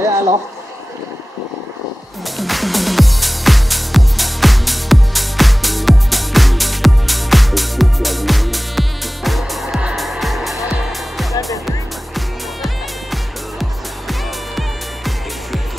Det er lavt.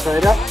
Høyre.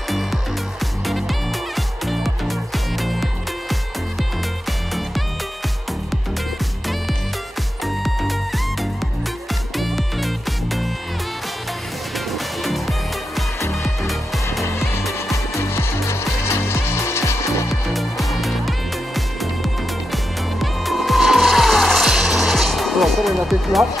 Blåser relativt lavt.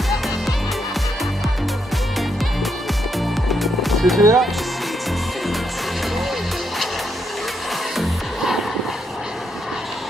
24.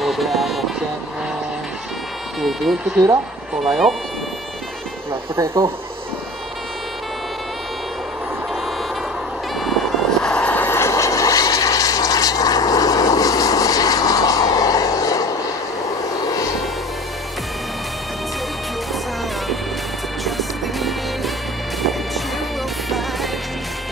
Og det er nok en uh, storbror til Tyra på vei opp. Klar for takeoff.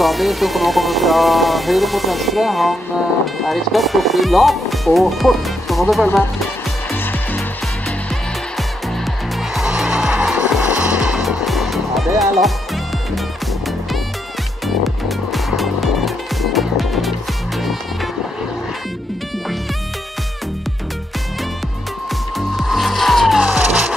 Sami, som nå kommer fra høyre mot venstre, han eh, er ekspert på å lavt og fort. Så må du følge med. Ja, det er lavt.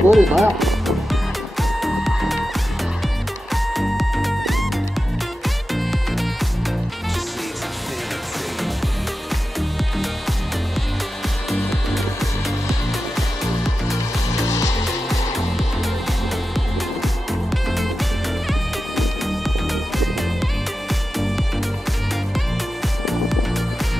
Går unna, ja.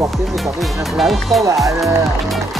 Bakken. Applaus da. Det eh,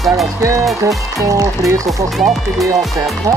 det er ganske tøft å fly såpass lavt i de hastighetene.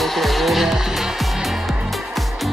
Det krever eh,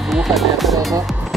gode ferdigheter også.